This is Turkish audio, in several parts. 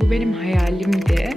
Bu benim hayalimdi.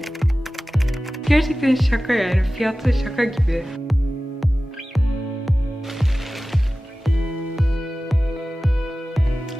Gerçekten şaka yani. Fiyatı şaka gibi.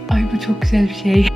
Ay bu çok güzel bir şey.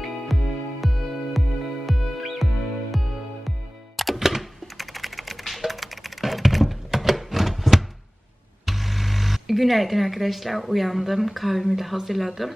Günaydın arkadaşlar. Uyandım. Kahvemi de hazırladım.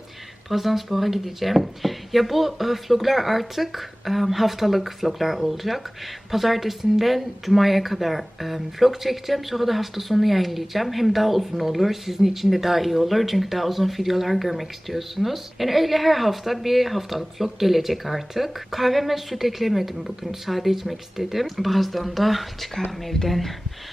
Birazdan spora gideceğim. Ya bu e, vloglar artık e, haftalık vloglar olacak. Pazartesinden Cuma'ya kadar e, vlog çekeceğim. Sonra da hafta sonu yayınlayacağım. Hem daha uzun olur. Sizin için de daha iyi olur. Çünkü daha uzun videolar görmek istiyorsunuz. Yani öyle her hafta bir haftalık vlog gelecek artık. Kahveme süt eklemedim bugün. Sade içmek istedim. Birazdan da çıkarım evden.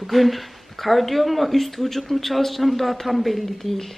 Bugün kardiyo mu üst vücut mu çalışacağım daha tam belli değil.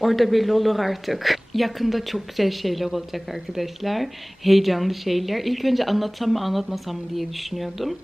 Orada belli olur artık. Yakında çok güzel şeyler olacak arkadaşlar. Heyecanlı şeyler. İlk önce anlatsam mı anlatmasam mı diye düşünüyordum.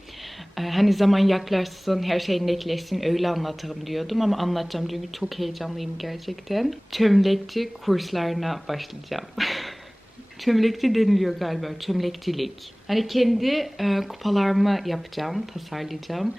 Ee, hani zaman yaklaşsın, her şey netleşsin öyle anlatırım diyordum ama anlatacağım çünkü çok heyecanlıyım gerçekten. Çömlekçi kurslarına başlayacağım. Çömlekçi deniliyor galiba. Çömlekçilik. Hani kendi e, kupalarımı yapacağım, tasarlayacağım.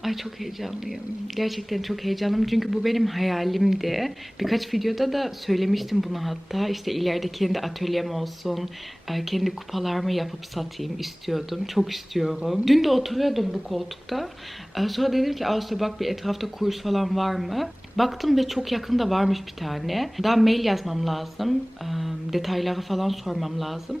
Ay çok heyecanlıyım. Gerçekten çok heyecanlıyım çünkü bu benim hayalimdi. Birkaç videoda da söylemiştim bunu hatta. İşte ileride kendi atölyem olsun, e, kendi kupalarımı yapıp satayım istiyordum. Çok istiyorum. Dün de oturuyordum bu koltukta. E, Sonra dedim ki Ağustos bak bir etrafta kurs falan var mı? Baktım ve çok yakında varmış bir tane. Daha mail yazmam lazım. E, Detayları falan sormam lazım.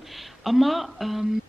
Ama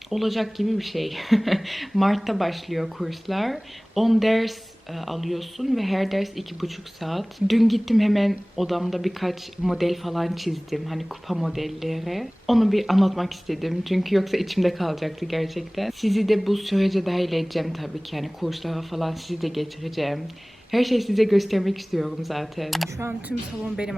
olacak gibi bir şey. Mart'ta başlıyor kurslar. 10 ders e, alıyorsun ve her ders iki buçuk saat. Dün gittim hemen odamda birkaç model falan çizdim. Hani kupa modelleri. Onu bir anlatmak istedim. Çünkü yoksa içimde kalacaktı gerçekten. Sizi de bu sürece dahil edeceğim tabii ki. Yani kurslara falan sizi de getireceğim. Her şeyi size göstermek istiyorum zaten. Şu an tüm salon benim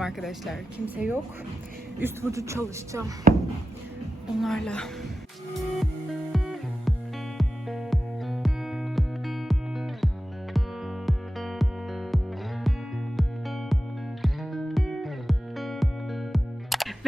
arkadaşlar. Kimse yok. Üst vücut çalışacağım. Onlarla.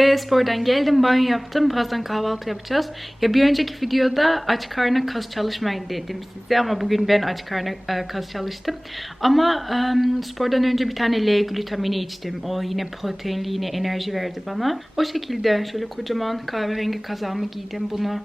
Ve spordan geldim, banyo yaptım. Birazdan kahvaltı yapacağız. Ya bir önceki videoda aç karnına kas çalışmayın dedim size ama bugün ben aç karnına e, kas çalıştım. Ama e, spordan önce bir tane L glutamini içtim. O yine proteinli, yine enerji verdi bana. O şekilde şöyle kocaman kahverengi kazağımı giydim. Bunu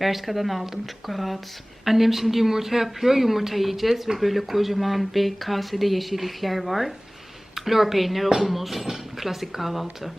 Bershka'dan aldım. Çok rahat. Annem şimdi yumurta yapıyor. Yumurta yiyeceğiz ve böyle kocaman bir kasede yeşillikler var. Lor peyniri, humus, klasik kahvaltı.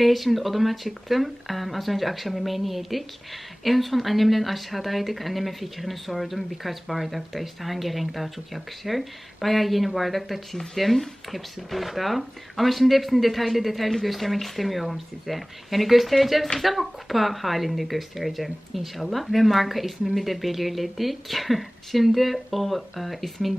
Ve şimdi odama çıktım. Az önce akşam yemeğini yedik. En son annemle aşağıdaydık. Anneme fikrini sordum. Birkaç bardakta işte hangi renk daha çok yakışır. Bayağı yeni bardakta çizdim. Hepsi burada. Ama şimdi hepsini detaylı detaylı göstermek istemiyorum size. Yani göstereceğim size ama kupa halinde göstereceğim inşallah. Ve marka ismimi de belirledik. şimdi o e, ismin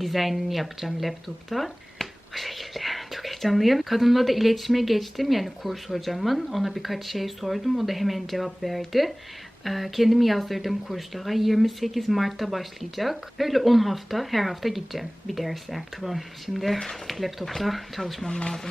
dizaynını yapacağım laptopta. O şekilde. Heyecanlıyım. Kadınla da iletişime geçtim. Yani kurs hocamın. Ona birkaç şey sordum. O da hemen cevap verdi. Ee, Kendimi yazdırdığım kurslara 28 Mart'ta başlayacak. Öyle 10 hafta her hafta gideceğim bir derse. Tamam şimdi laptopta çalışmam lazım.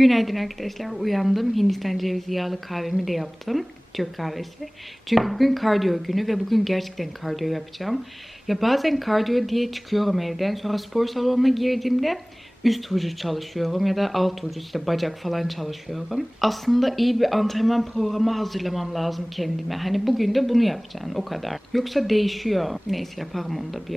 Günaydın arkadaşlar. Uyandım. Hindistan cevizi yağlı kahvemi de yaptım. Türk kahvesi. Çünkü bugün kardiyo günü ve bugün gerçekten kardiyo yapacağım. Ya bazen kardiyo diye çıkıyorum evden. Sonra spor salonuna girdiğimde üst vücut çalışıyorum ya da alt vücut işte bacak falan çalışıyorum. Aslında iyi bir antrenman programı hazırlamam lazım kendime. Hani bugün de bunu yapacaksın o kadar. Yoksa değişiyor. Neyse yaparım onu da bir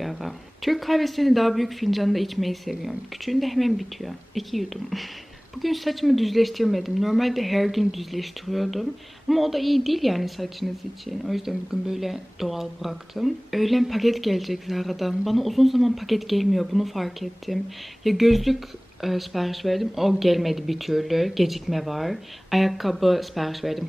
ara. Türk kahvesini daha büyük fincanda içmeyi seviyorum. Küçüğünde hemen bitiyor. İki yudum. Bugün saçımı düzleştirmedim. Normalde her gün düzleştiriyordum. Ama o da iyi değil yani saçınız için. O yüzden bugün böyle doğal bıraktım. Öğlen paket gelecek Zara'dan. Bana uzun zaman paket gelmiyor. Bunu fark ettim. Ya gözlük e, sipariş verdim. O gelmedi bir türlü. Gecikme var. Ayakkabı sipariş verdim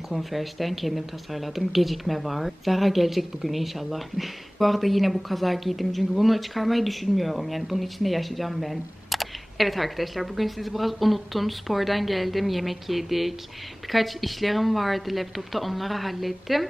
Converse'den. Kendim tasarladım. Gecikme var. Zara gelecek bugün inşallah. bu arada yine bu kaza giydim. Çünkü bunu çıkarmayı düşünmüyorum. Yani bunun içinde yaşayacağım ben. Evet arkadaşlar bugün sizi biraz unuttum. Spordan geldim, yemek yedik. Birkaç işlerim vardı laptopta onları hallettim.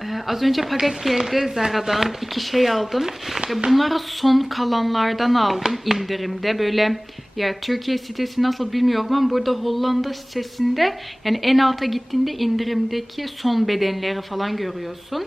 Ee, az önce paket geldi Zara'dan. iki şey aldım. Ya bunları son kalanlardan aldım indirimde. Böyle ya Türkiye sitesi nasıl bilmiyorum ama burada Hollanda sitesinde yani en alta gittiğinde indirimdeki son bedenleri falan görüyorsun.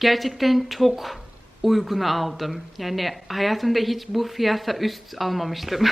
Gerçekten çok uyguna aldım. Yani hayatımda hiç bu fiyata üst almamıştım.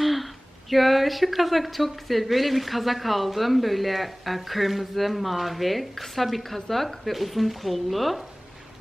ya şu kazak çok güzel. Böyle bir kazak aldım. Böyle e, kırmızı, mavi, kısa bir kazak ve uzun kollu.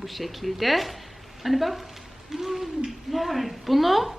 Bu şekilde. Hani bak. Bunu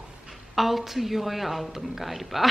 6 euroya aldım galiba.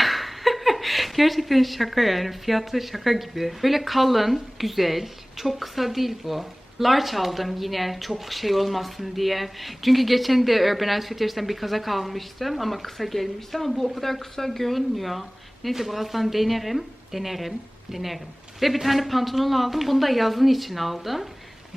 Gerçekten şaka yani. Fiyatı şaka gibi. Böyle kalın, güzel. Çok kısa değil bu. Large aldım yine çok şey olmasın diye. Çünkü geçen de Urban Outfitters'ten bir kazak almıştım ama kısa gelmişti ama bu o kadar kısa görünmüyor. Neyse birazdan denerim. Denerim. Denerim. Ve bir tane pantolon aldım. Bunu da yazın için aldım.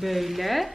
Böyle.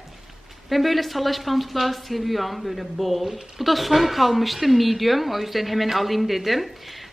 Ben böyle salaş pantolonlar seviyorum. Böyle bol. Bu da son kalmıştı medium. O yüzden hemen alayım dedim.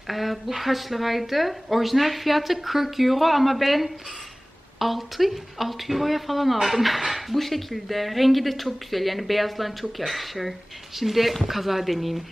Ee, bu kaç liraydı? Orijinal fiyatı 40 euro ama ben 6 6 euroya falan aldım. Bu şekilde. Rengi de çok güzel. Yani beyazlan çok yakışır. Şimdi kaza deneyeyim.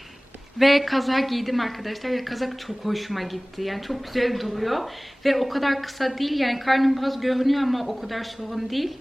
Ve kaza giydim arkadaşlar. Ya kazak çok hoşuma gitti. Yani çok güzel duruyor. Ve o kadar kısa değil. Yani karnım biraz görünüyor ama o kadar sorun değil.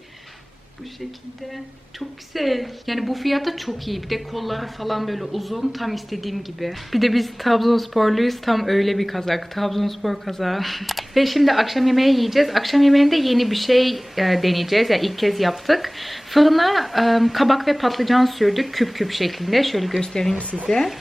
Bu şekilde. Çok güzel. Yani bu fiyata çok iyi. Bir de kolları falan böyle uzun. Tam istediğim gibi. Bir de biz Trabzonsporluyuz. Tam öyle bir kazak. Trabzonspor kazağı. Ve şimdi akşam yemeği yiyeceğiz. Akşam yemeğinde yeni bir şey e, deneyeceğiz. Yani ilk kez yaptık. Fırına e, kabak ve patlıcan sürdük. Küp küp şeklinde. Şöyle göstereyim size.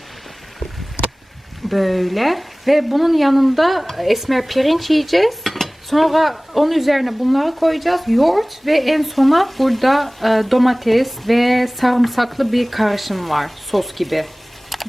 Böyle. Ve bunun yanında esmer pirinç yiyeceğiz. Sonra onun üzerine bunları koyacağız. Yoğurt ve en sona burada e, domates ve sarımsaklı bir karışım var. Sos gibi.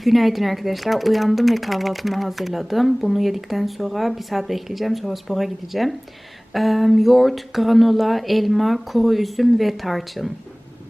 Günaydın arkadaşlar. Uyandım ve kahvaltımı hazırladım. Bunu yedikten sonra bir saat bekleyeceğim. Sonra spora gideceğim. E, yoğurt, granola, elma, kuru üzüm ve tarçın.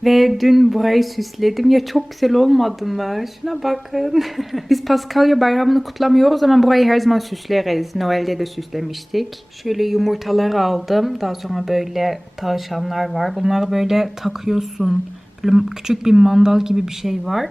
Ve dün burayı süsledim. Ya çok güzel olmadı mı? Şuna bakın. Biz Paskalya bayramını kutlamıyoruz ama burayı her zaman süsleriz. Noel'de de süslemiştik. Şöyle yumurtalar aldım. Daha sonra böyle tavşanlar var. Bunları böyle takıyorsun. Böyle küçük bir mandal gibi bir şey var.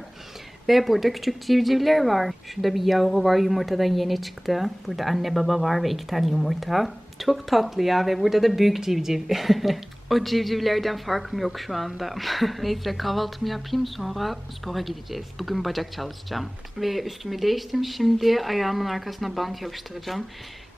Ve burada küçük civcivler var. Şurada bir yavru var yumurtadan yeni çıktı. Burada anne baba var ve iki tane yumurta. Çok tatlı ya ve burada da büyük civciv. o civcivlerden farkım yok şu anda. Neyse kahvaltımı yapayım sonra spora gideceğiz. Bugün bacak çalışacağım. Ve üstümü değiştim. Şimdi ayağımın arkasına bant yapıştıracağım.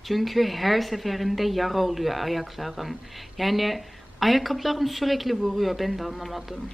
Çünkü her seferinde yara oluyor ayaklarım. Yani ayakkabılarım sürekli vuruyor. Ben de anlamadım.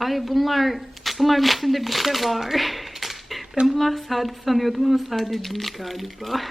Ay bunlar, bunların üstünde bir şey var. ben bunlar sade sanıyordum ama sade değil galiba.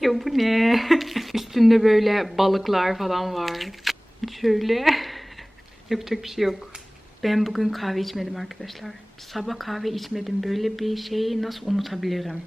Ya bu ne? Üstünde böyle balıklar falan var. Şöyle. Yapacak bir şey yok. Ben bugün kahve içmedim arkadaşlar. Sabah kahve içmedim. Böyle bir şeyi nasıl unutabilirim?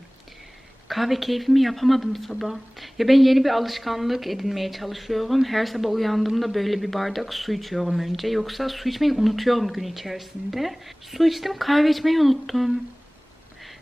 Kahve keyfimi yapamadım sabah. Ya ben yeni bir alışkanlık edinmeye çalışıyorum. Her sabah uyandığımda böyle bir bardak su içiyorum önce. Yoksa su içmeyi unutuyorum gün içerisinde. Su içtim kahve içmeyi unuttum.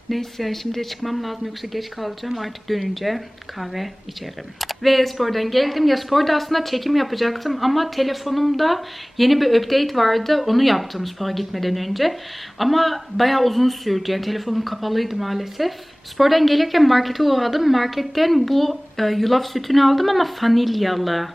Neyse şimdi çıkmam lazım yoksa geç kalacağım. Artık dönünce kahve içerim. Ve spordan geldim. Ya sporda aslında çekim yapacaktım ama telefonumda yeni bir update vardı. Onu yaptım spora gitmeden önce. Ama bayağı uzun sürdü. Yani telefonum kapalıydı maalesef. Spordan gelirken markete uğradım. Marketten bu e, yulaf sütünü aldım ama vanilyalı.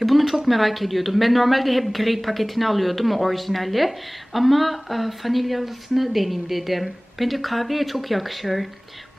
Ya bunu çok merak ediyordum. Ben normalde hep gri paketini alıyordum o orijinali. Ama e, vanilyalısını deneyeyim dedim. Bence kahveye çok yakışır.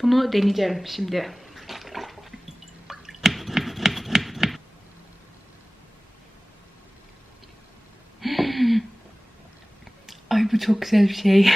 Bunu deneyeceğim şimdi. Ay bu çok güzel bir şey.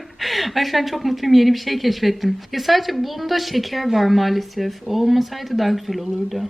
Ay şu an çok mutluyum. Yeni bir şey keşfettim. Ya sadece bunda şeker var maalesef. O olmasaydı daha güzel olurdu.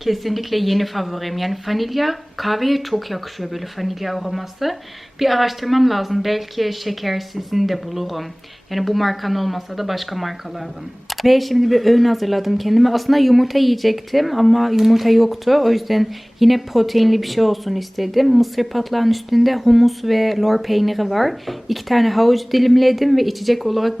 Kesinlikle yeni favorim. Yani vanilya kahveye çok yakışıyor böyle vanilya aroması. Bir araştırmam lazım. Belki şekersizini de bulurum. Yani bu markanın olmasa da başka markalardan. Ve şimdi bir öğün hazırladım kendime. Aslında yumurta yiyecektim ama yumurta yoktu. O yüzden yine proteinli bir şey olsun istedim. Mısır patlağın üstünde humus ve lor peyniri var. İki tane havuç dilimledim ve içecek olarak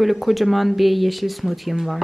böyle kocaman bir yeşil smoothie'm var.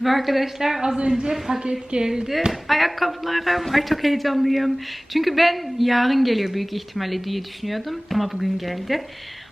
Ve arkadaşlar az önce paket geldi. Ayakkabılarım. Ay çok heyecanlıyım. Çünkü ben yarın geliyor büyük ihtimalle diye düşünüyordum. Ama bugün geldi.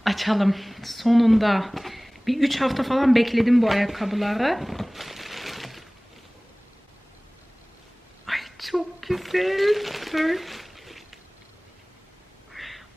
Açalım. Sonunda. Bir 3 hafta falan bekledim bu ayakkabıları. Ay çok güzel. Dur.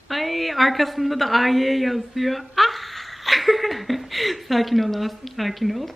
Ay arkasında da AY yazıyor. Ah! sakin ol Aslı, sakin ol.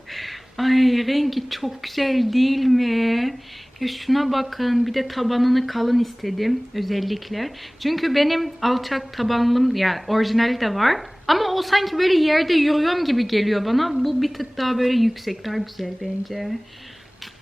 Ay rengi çok güzel değil mi? Ya şuna bakın. Bir de tabanını kalın istedim özellikle. Çünkü benim alçak tabanlım ya orijinali de var. Ama o sanki böyle yerde yürüyorum gibi geliyor bana. Bu bir tık daha böyle yüksek, daha güzel bence.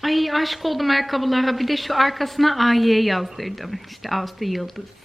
Ay aşık oldum ayakkabılara. Bir de şu arkasına AY yazdırdım. İşte Ağustos Yıldız.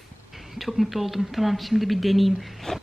Çok mutlu oldum. Tamam şimdi bir deneyeyim.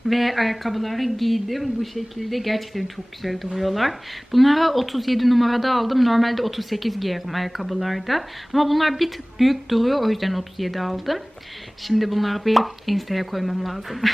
Ve ayakkabıları giydim. Bu şekilde gerçekten çok güzel duruyorlar. Bunları 37 numarada aldım. Normalde 38 giyerim ayakkabılarda. Ama bunlar bir tık büyük duruyor. O yüzden 37 aldım. Şimdi bunları bir Insta'ya koymam lazım.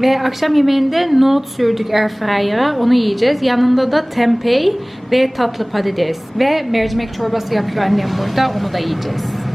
Ve akşam yemeğinde nohut sürdük airfryer'a. Onu yiyeceğiz. Yanında da tempeh ve tatlı patates. Ve mercimek çorbası yapıyor annem burada. Onu da yiyeceğiz.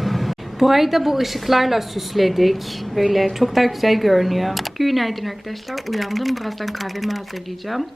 Burayı da bu ışıklarla süsledik. Böyle çok daha güzel görünüyor. Günaydın arkadaşlar. Uyandım. Birazdan kahvemi hazırlayacağım.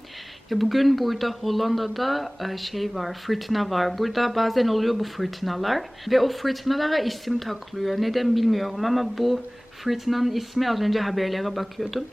Ya bugün burada Hollanda'da e, şey var, fırtına var. Burada bazen oluyor bu fırtınalar. Ve o fırtınalara isim takılıyor. Neden bilmiyorum ama bu fırtınanın ismi az önce haberlere bakıyordum.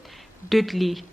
Dudley.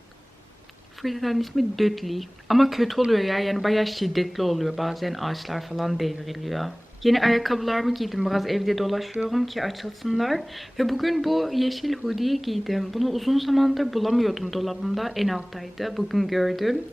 Fırtınanın ismi Dudley. Ama kötü oluyor ya. Yani bayağı şiddetli oluyor. Bazen ağaçlar falan devriliyor. Yeni ayakkabılarımı giydim. Biraz evde dolaşıyorum ki açılsınlar. Ve bugün bu yeşil hoodie'yi giydim. Bunu uzun zamandır bulamıyordum dolabımda. En alttaydı. Bugün gördüm.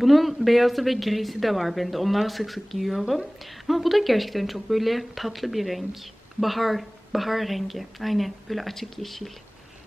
Bunun beyazı ve grisi de var bende. Onları sık sık giyiyorum. Ama bu da gerçekten çok böyle tatlı bir renk. Bahar. Bahar rengi. Aynen. Böyle açık yeşil.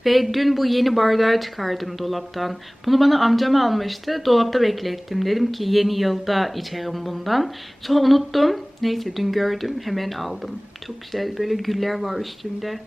Ve dün bu yeni bardağı çıkardım dolaptan. Bunu bana amcam almıştı. Dolapta beklettim. Dedim ki yeni yılda içerim bundan. Sonra unuttum. Neyse dün gördüm. Hemen aldım. Çok güzel. Böyle güller var üstünde.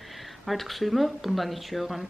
Artık suyumu bundan içiyorum.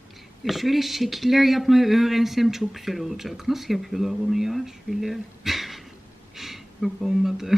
Ya şöyle şekiller yapmayı öğrensem çok güzel olacak. Nasıl yapıyorlar bunu ya? Şöyle. Yok olmadı.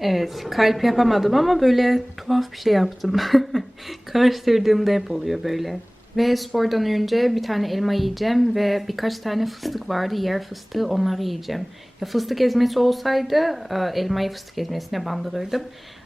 Evet, kalp yapamadım ama böyle tuhaf bir şey yaptım. Karıştırdığımda hep oluyor böyle. Ve spordan önce bir tane elma yiyeceğim ve birkaç tane fıstık vardı, yer fıstığı, onları yiyeceğim. Ya fıstık ezmesi olsaydı e, elmayı fıstık ezmesine bandırırdım.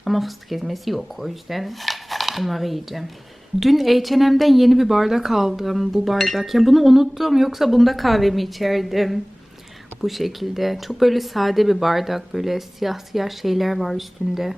Ama fıstık ezmesi yok, o yüzden bunları yiyeceğim. Dün H&M'den yeni bir bardak aldım, bu bardak. Ya bunu unuttum, yoksa bunda kahvemi içerdim. Bu şekilde. Çok böyle sade bir bardak. Böyle siyah siyah şeyler var üstünde.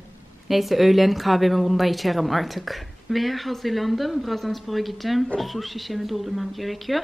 Neyse öğlen kahvemi bunda içerim artık. Ve hazırlandım. Birazdan spora gideceğim. Su şişemi doldurmam gerekiyor.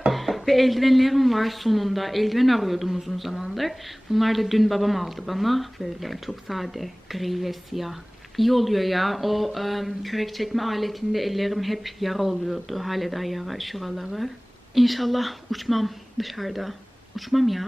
Ve eldivenlerim var sonunda. Eldiven arıyordum uzun zamandır. Bunlar da dün babam aldı bana. Böyle çok sade. Gri ve siyah. İyi oluyor ya. O em, kürek çekme aletinde ellerim hep yara oluyordu. Hala da yara şuraları. İnşallah uçmam dışarıda. Uçmam ya.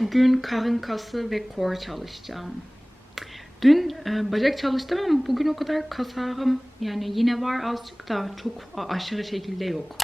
Bugün karın kası ve core çalışacağım. Dün e, bacak çalıştım ama bugün o kadar kas ağrım yani yine var azıcık da çok aşırı şekilde yok.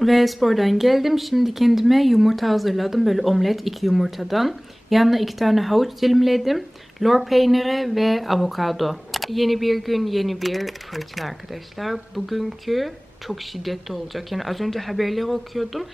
Ve spordan geldim. Şimdi kendime yumurta hazırladım. Böyle omlet iki yumurtadan. Yanına iki tane havuç dilimledim. Lor peyniri ve avokado. Yeni bir gün, yeni bir fırtına arkadaşlar. Bugünkü çok şiddetli olacak. Yani az önce haberleri okuyordum.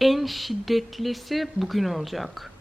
En şiddetlisi bugün olacak.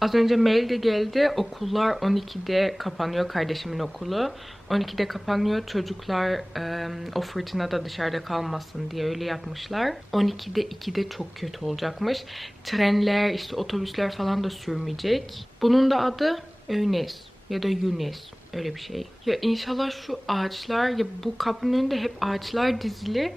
Az önce mail de geldi. Okullar 12'de kapanıyor. Kardeşimin okulu. 12'de kapanıyor. Çocuklar e, o fırtınada dışarıda kalmasın diye öyle yapmışlar. 12'de 2'de çok kötü olacakmış. Trenler, işte otobüsler falan da sürmeyecek. Bunun da adı Önes ya da Yunes. Öyle bir şey. Ya inşallah şu ağaçlar ya bu kapının önünde hep ağaçlar dizili.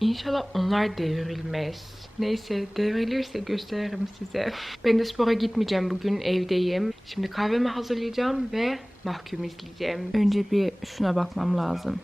İnşallah onlar devrilmez. Neyse devrilirse gösteririm size. Ben de spora gitmeyeceğim bugün evdeyim. Şimdi kahvemi hazırlayacağım ve mahkum izleyeceğim. Önce bir şuna bakmam lazım.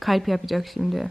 Kalp yapacak şimdi.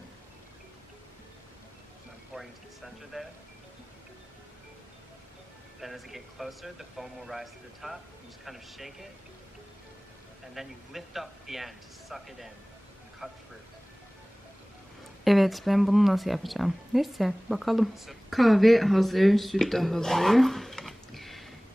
Evet ben bunu nasıl yapacağım? Neyse bakalım. Kahve hazır, süt de hazır.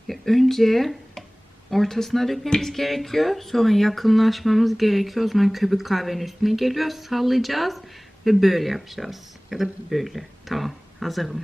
Ya önce ortasına dökmemiz gerekiyor. Sonra yakınlaşmamız gerekiyor. O zaman köpük kahvenin üstüne geliyor. Sallayacağız ve böyle yapacağız. Ya da böyle. Tamam hazırım.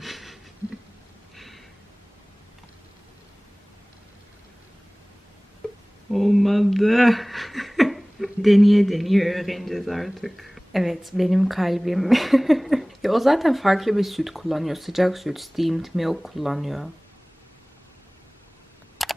Olmadı. deneye deneye öğreneceğiz artık. Evet, benim kalbim. ya o zaten farklı bir süt kullanıyor. Sıcak süt, steamed milk kullanıyor.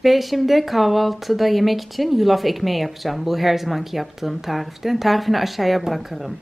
Ve şimdi kahvaltıda yemek için yulaf ekmeği yapacağım. Bu her zamanki yaptığım tariften. Tarifini aşağıya bırakırım.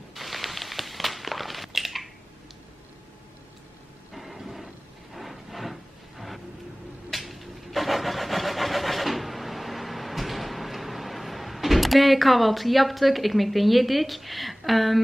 Ve kahvaltı yaptık, ekmekten yedik.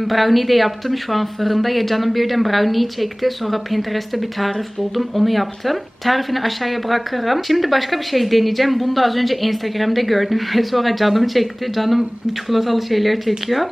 Brownie de yaptım şu an fırında. Ya canım birden brownie çekti. Sonra Pinterest'te bir tarif buldum. Onu yaptım. Tarifini aşağıya bırakırım. Şimdi başka bir şey deneyeceğim. Bunu da az önce Instagram'da gördüm ve sonra canım çekti. Canım çikolatalı şeyleri çekiyor.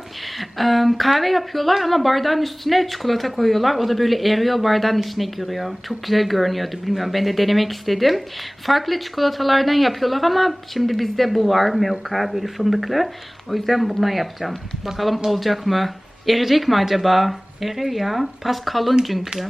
Kahve yapıyorlar ama bardağın üstüne çikolata koyuyorlar. O da böyle eriyor bardağın içine giriyor. Çok güzel görünüyordu. Bilmiyorum ben de denemek istedim. Farklı çikolatalardan yapıyorlar ama şimdi bizde bu var. Milka böyle fındıklı. O yüzden bundan yapacağım. Bakalım olacak mı? Eriyecek mi acaba? Erir ya. Pas kalın çünkü.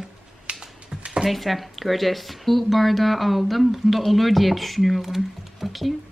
Neyse göreceğiz. Bu bardağı aldım. Bunda olur diye düşünüyorum. Bakayım.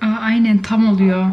Aa, aynen tam oluyor.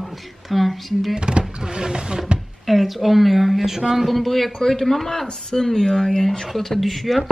Tamam şimdi kahve yapalım. Evet olmuyor. Ya şu an bunu buraya koydum ama sığmıyor. Yani çikolata düşüyor.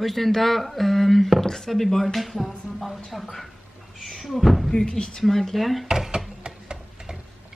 O yüzden daha ım, kısa bir bardak lazım. Alçak. Şu büyük ihtimalle.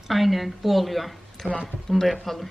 Aynen bu oluyor. Tamam bunu da yapalım.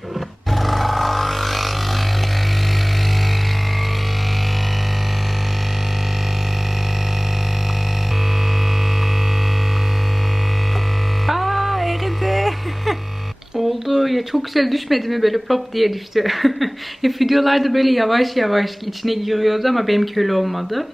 Ya çok güzel düşmedi mi böyle plop diye düştü. ya videolarda böyle yavaş yavaş içine giriyordu ama benimki öyle olmadı.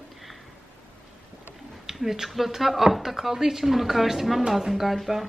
Ve çikolata altta kaldığı için bunu karıştırmam lazım galiba.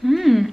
Hmm.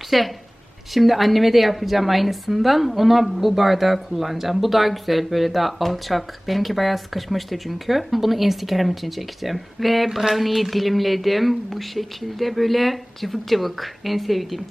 Güzel. Şimdi anneme de yapacağım aynısından. Ona bu bardağı kullanacağım. Bu daha güzel böyle daha alçak. Benimki bayağı sıkışmıştı çünkü. Bunu Instagram için çekeceğim. Ve brownie'yi dilimledim. Bu şekilde böyle cıvık cıvık. En sevdiğim.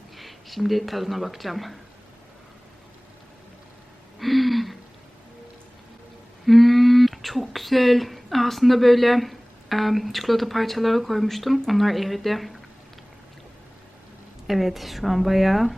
Şimdi tadına bakacağım. Hmm. Çok güzel. Aslında böyle çikolata parçaları koymuştum. Onlar eridi. Evet şu an bayağı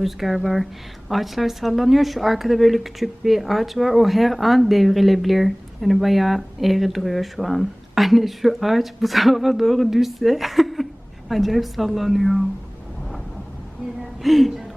rüzgar var. Ağaçlar sallanıyor. Şu arkada böyle küçük bir ağaç var. O her an devrilebilir. Yani bayağı eğri duruyor şu an. Anne şu ağaç bu tarafa doğru düşse acayip sallanıyor.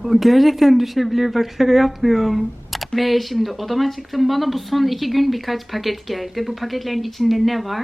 O gerçekten düşebilir. Bak şaka yapmıyorum. Ve şimdi odama çıktım. Bana bu son iki gün birkaç paket geldi. Bu paketlerin içinde ne var?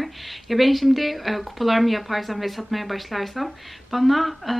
Ya ben şimdi e, kupalarımı yaparsam ve satmaya başlarsam bana e,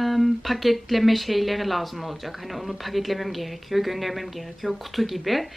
paketleme şeyleri lazım olacak. Hani onu paketlemem gerekiyor, göndermem gerekiyor. Kutu gibi.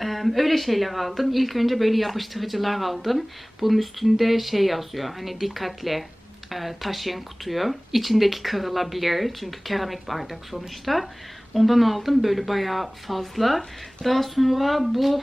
E, öyle şeyler aldım. İlk önce böyle yapıştırıcılar aldım. Bunun üstünde şey yazıyor. Hani dikkatle e, taşıyın kutuyu. İçindeki kırılabilir. Çünkü keramik bardak sonuçta. Ondan aldım böyle bayağı fazla. Daha sonra bu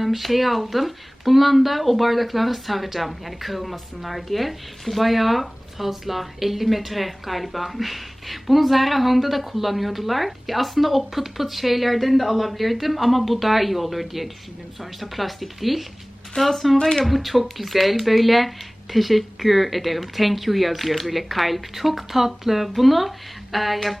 şeyi aldım. Bundan da o bardakları saracağım. Yani kırılmasınlar diye. Bu bayağı fazla. 50 metre galiba. Bunu Zara Home'da da kullanıyordular. Ya aslında o pıt pıt şeylerden de alabilirdim ama bu daha iyi olur diye düşündüm. Sonuçta plastik değil. Daha sonra ya bu çok güzel. Böyle teşekkür ederim. Thank you yazıyor böyle kalp. Çok tatlı. Bunu e, ya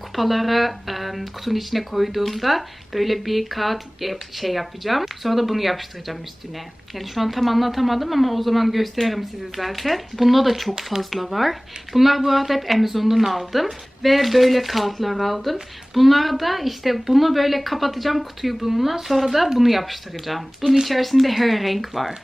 kupalara e, kutunun içine koyduğumda böyle bir kağıt e, şey yapacağım. Sonra da bunu yapıştıracağım üstüne. Yani şu an tam anlatamadım ama o zaman gösteririm size zaten. Bunda da çok fazla var. Bunlar bu arada hep Amazon'dan aldım. Ve böyle kağıtlar aldım. Bunlar da işte bunu böyle kapatacağım kutuyu bununla. Sonra da bunu yapıştıracağım. Bunun içerisinde her renk var.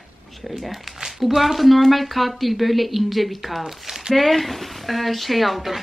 Şöyle. Bu bu arada normal kağıt değil. Böyle ince bir kağıt. Ve e, şey aldım.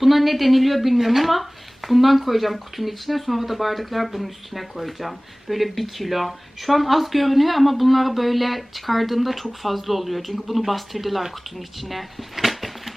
Buna ne deniliyor bilmiyorum ama bundan koyacağım kutunun içine. Sonra da bardaklar bunun üstüne koyacağım. Böyle bir kilo. Şu an az görünüyor ama bunları böyle çıkardığımda çok fazla oluyor. Çünkü bunu bastırdılar kutunun içine.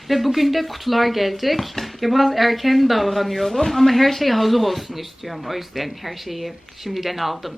Ve bugün de kutular gelecek. Ya biraz erken davranıyorum ama her şey hazır olsun istiyorum. O yüzden her şeyi şimdiden aldım.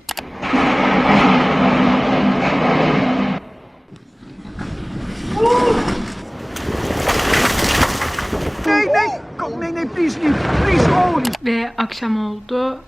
Ve akşam oldu.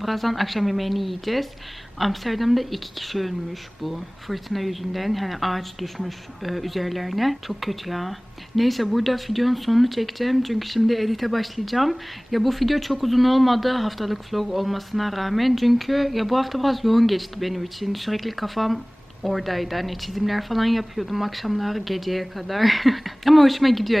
Birazdan akşam yemeğini yiyeceğiz. Amsterdam'da iki kişi ölmüş bu fırtına yüzünden. Hani ağaç düşmüş e, üzerlerine. Çok kötü ya. Neyse burada videonun sonunu çekeceğim. Çünkü şimdi edite başlayacağım. Ya bu video çok uzun olmadı haftalık vlog olmasına rağmen. Çünkü ya bu hafta biraz yoğun geçti benim için. Sürekli kafam oradaydı. Hani çizimler falan yapıyordum akşamlar geceye kadar. Ama hoşuma gidiyor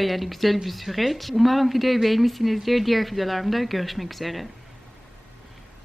yani güzel bir süreç. Umarım videoyu beğenmişsinizdir. Diğer videolarımda görüşmek üzere.